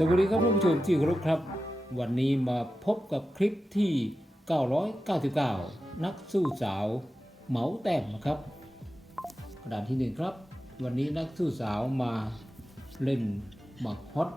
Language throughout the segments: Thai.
สวัสดีครับท่านผู้ชมที่เคารพครับ วันนี้มาพบกับคลิปที่ 999 นักสู้สาว เหมาแต้มนะครับ กระดานที่หนึ่งครับ วันนี้นักสู้สาวมาเล่นหมักฮอต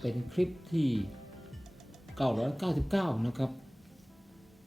เป็นคลิปที่ 999 นะครับ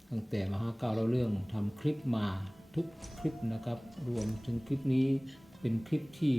ตั้งแต่มหาเก้าเราเรื่องทำคลิปมาทุกคลิปนะครับ รวมถึงคลิปนี้เป็นคลิปที่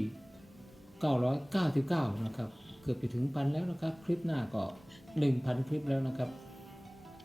999 นะครับ กือบจะถึงพันแล้วนะครับ คลิปหน้าก็ 1,000 คลิปแล้วนะครับ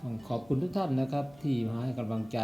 ต้องขอบคุณทุกท่านนะครับ ที่มาให้กำลังใจ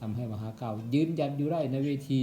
ทำให้มหาเก่ายืนยันอยู่ได้ในเวที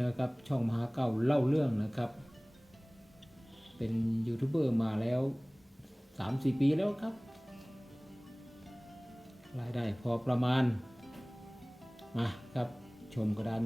นะครับช่องมหาเก่าเล่าเรื่องนะครับ เป็นยูทูบเบอร์มาแล้ว 3-4 ปีแล้วครับรายได้พอประมาณมาครับชมกระดาน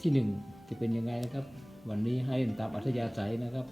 ที่หนึ่งจะเป็นยังไงนะครับ วันนี้ให้ตามอัธยาศัยนะครับ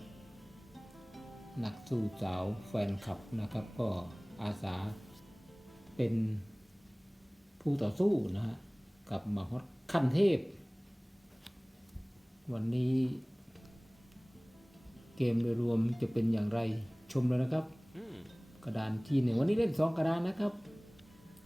นักสู้สาวแฟนคลับนะครับ ก็อาสาเป็นผู้ต่อสู้นะฮะกับมหดขั้นเทพ วันนี้เกมโดยรวมจะเป็นอย่างไรชมเลยนะครับ กระดานที่หนึ่งวันนี้เล่นสองกระดานนะครับ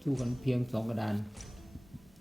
สู้กันเพียงสองกระดาน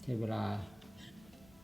ใช้เวลา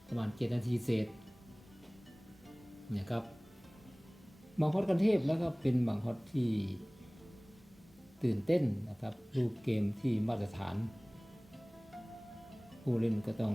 ประมาณเจ็ดนาทีเศษ เนี่ยครับบางฮอตกันเทพนะครับเป็นบางฮอตที่ตื่นเต้นนะครับรูปเกมที่มาตรฐาน ผู้เล่นก็ต้อง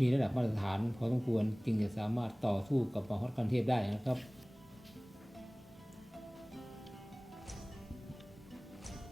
มีระดับมาตรฐานพอสมควรจึงจะสามารถต่อสู้กับบางฮอตกันเทพได้นะครับ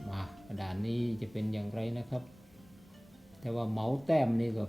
มากระดานนี้จะเป็นอย่างไรนะครับ แต่ว่าเมาส์แต้มนี่ก็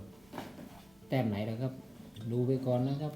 แต้มไหนนะครับ ดูไปก่อนนะครับ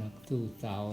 นักสู้สาว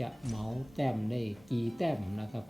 จะเหมาแต้มได้กี่แต้มนะครับ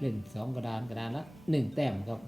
เล่นสองกระดานกระดานละหนึ่งแต้มครับ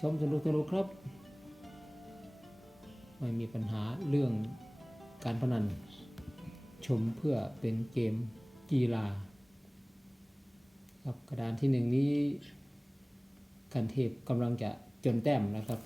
ชมสนุกสนุกครับ ไม่มีปัญหาเรื่องการพนัน ชมเพื่อเป็นเกมกีฬาครับกระดานที่หนึ่งนี้กันเทพกำลังจะจนแต้มนะครับ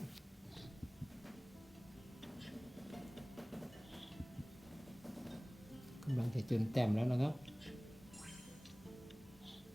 กำลังจะจนแต้มแล้วนะครับ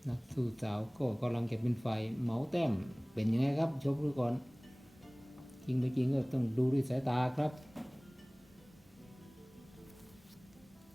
นักสู้สาวก็กำลังจะเป็นไฟเมาแต้มเป็นยังไงครับ ชมดูก่อน จริงไม่จริงก็ต้องดูด้วยสายตาครับ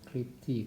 คลิปที่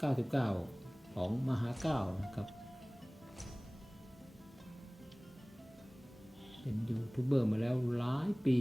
999 ของมหาเก้านะครับ เป็นยูทูบเบอร์มาแล้วหลายปี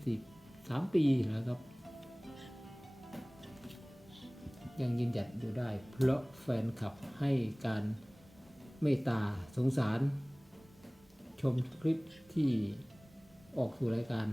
30 3 ปีแล้วครับ ยังยืนหยัดอยู่ได้ เพราะแฟนคลับให้การเมตตาสงสาร ชมคลิปที่ออกสู่รายการ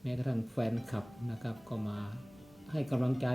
แม้กระทั่งแฟนคลับนะครับก็มาให้กำลังใจ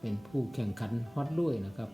เป็นผู้แข่งขันฮอตด้วยนะครับ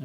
ใน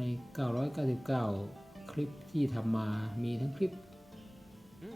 999 คลิปที่ทำมามีทั้งคลิป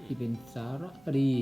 ที่เป็นสารคดี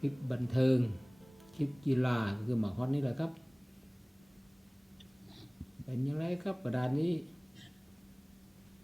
คลิปบันเทิง คลิปกีฬาก็คือหมากฮอตนี่แหละครับ เป็นยังไงครับกระดานนี้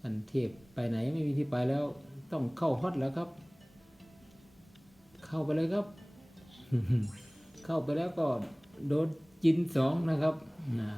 อันเทพไปไหนไม่มีที่ไปแล้ว ต้องเข้าฮอตแล้วครับ เข้าไปเลยครับ เข้าไปแล้วก็โดนจินสองนะครับนะ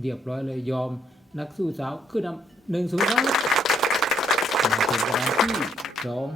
เรียบร้อยเลยยอมนักสู้สาวขึ้นนำหนึ่งศูนย์ครับเป็นกระดานที่สอง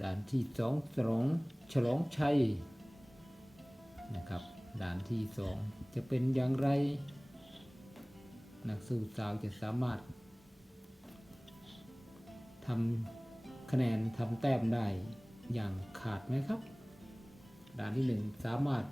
ด่านที่สองฉลองฉลองชัยนะครับด่านที่สองจะเป็นอย่างไร นักสู้สาวจะสามารถทำคะแนนทำแต้มได้อย่างขาดไหมครับ ด่านที่หนึ่งสามารถ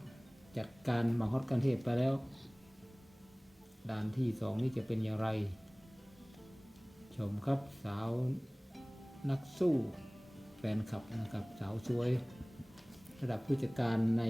จัดการมาฮอตกันเทพไปแล้ว ด่านที่สองนี่จะเป็นอย่างไร ชมครับสาวนักสู้ แฟนคลับนะครับสาวสวย ระดับผู้จัดการใน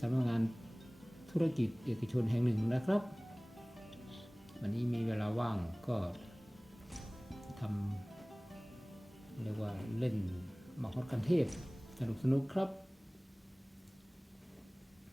สำนักงานธุรกิจเอกชนแห่งหนึ่งนะครับ วันนี้มีเวลาว่างก็ทำเรียกว่าเล่นหมากฮอดกันเทพสนุกสนุกครับ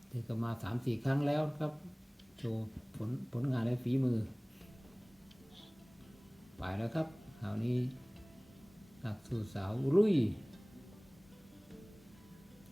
เด็กก็มาสามสี่ครั้งแล้วครับ โชว์ผลผลงานในฝีมือ ไปแล้วครับคราวนี้ นักสู้สาวรุ่ย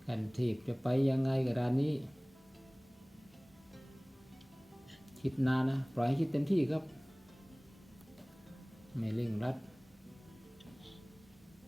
กันเทพจะไปยังไงกับร้านนี้ คิดนานนะ ปล่อยให้คิดเต็มที่ครับ ไม่เร่งรัด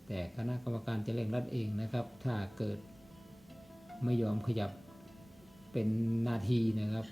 แต่คณะกรรมการจะเร่งรัดเองนะครับ ถ้าเกิดไม่ยอมขยับเป็นนาทีนะครับ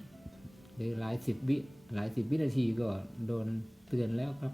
หรือหลายสิบวิหลายสิบวินาทีก็โดนเตือนแล้วครับ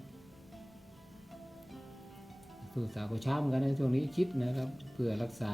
สู้สาวก็ช้าเหมือนกันในช่วงนี้คิดนะครับเพื่อรักษา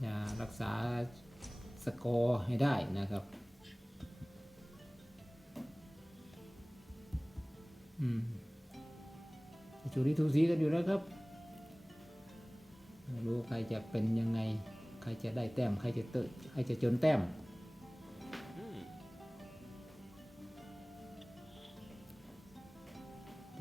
อย่ารักษาสกอร์ให้ได้นะครับอืมช่วงนี้ทูสีกันอยู่นะครับไม่รู้ใครจะเป็นยังไง ใครจะได้แต้ม ใครจะเตะใครจะจนแต้ม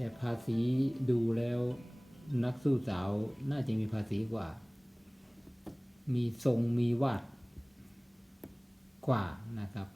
แต่ภาษีดูแล้วนักสู้สาวน่าจะมีภาษีกว่า มีทรงมีวาดกว่านะครับ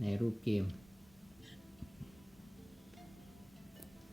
ในรูปเกม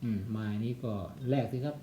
อืมมานี้ก็แลกสิครับ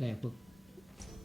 แลกพวก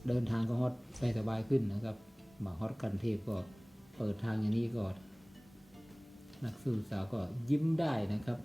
เดินทางก็ฮอตไปสบายขึ้นนะครับมาฮอตกันเทพก็เปิดทางอย่างนี้ก็นักสู้สาวก็ยิ้มได้นะครับ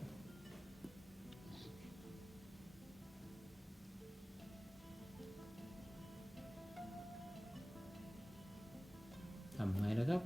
ทำไงนะครับ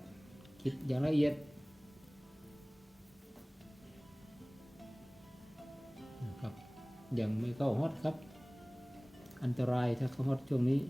คิดอย่างละเอียดนะครับยังไม่เข้าฮอตครับ อันตรายถ้าเข้าฮอตช่วงนี้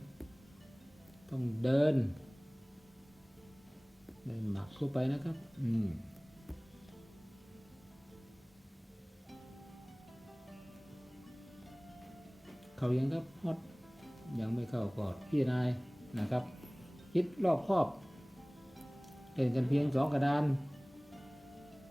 ต้องเดิน เดินหมักเข้าไปนะครับ อืมเข้ายังครับฮอตยังไม่เข้าก่อนพี่นายนะครับ คิดรอบครอบ เล่นกันเพียงสองกระดาน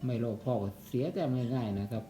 ไม่โลภพ่อก็เสียแต้มง่ายๆนะครับ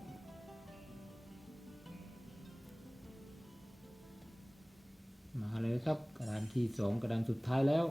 มาเลยครับ กระดานที่สองกระดานสุดท้ายแล้ว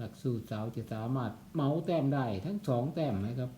นักสู้สาวจะสามารถเหมาแต้มได้ทั้งสองแต้มไหมครับ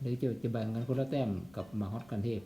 หรือจะจะแบ่งกันคนละแต้มกับมาฮอตกันเทพ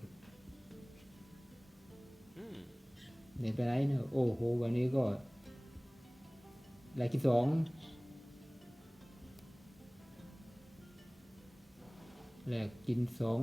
เนี่ยไปไหนเนี่ยโอ้โห วันนี้ก็แหลกที่สองแหลกกินสอง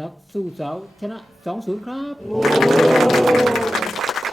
นักสู้สาวชนะสองศูนย์ครับ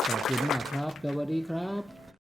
ขอบคุณมากครับ สวัสดีครับ